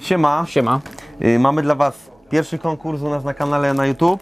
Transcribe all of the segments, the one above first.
Siema. Siema. Y, Mamy dla Was pierwszy konkurs u nas na kanale na YouTube.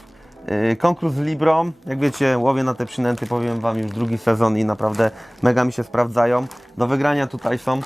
Y, Konkurs z Librą. Jak wiecie, łowię na te przynęty, powiem Wam już drugi sezon i naprawdę mega mi się sprawdzają. Do wygrania tutaj są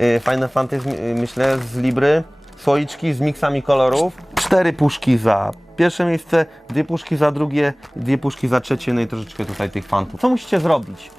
y, fajne fanty, z- y, myślę, z Libry. Słoiczki z miksami kolorów. Cztery puszki za pierwsze miejsce, dwie puszki za drugie, dwie puszki za trzecie, no i troszeczkę tutaj tych fantów. Co musicie zrobić?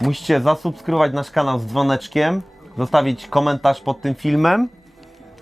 Musicie zasubskrybować nasz kanał z dzwoneczkiem, zostawić komentarz pod tym filmem,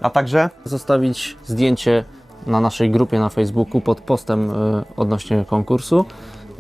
a także Zostawić zdjęcie na naszej grupie na Facebooku pod postem y, odnośnie konkursu.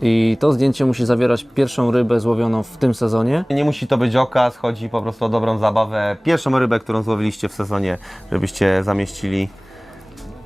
I to zdjęcie musi zawierać pierwszą rybę złowioną w tym sezonie. Nie musi to być okaz, chodzi po prostu o dobrą zabawę. Pierwszą rybę, którą złowiliście w sezonie, żebyście zamieścili.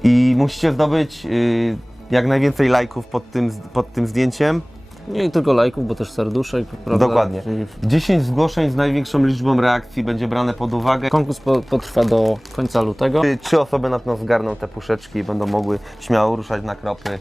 I musicie zdobyć y, jak najwięcej lajków pod tym, pod tym zdjęciem. Nie tylko lajków, bo też serduszek. Prawda? Dokładnie. Czyli 10 zgłoszeń z największą liczbą reakcji będzie brane pod uwagę. Konkurs po, potrwa do końca lutego. Trzy osoby na pewno zgarną te puszeczki i będą mogły śmiało ruszać na kropy.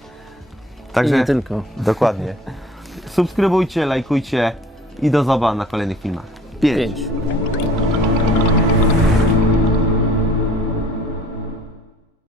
I Także nie tylko. dokładnie. Subskrybujcie, lajkujcie i do zoba na kolejnych filmach. 5. Pięć.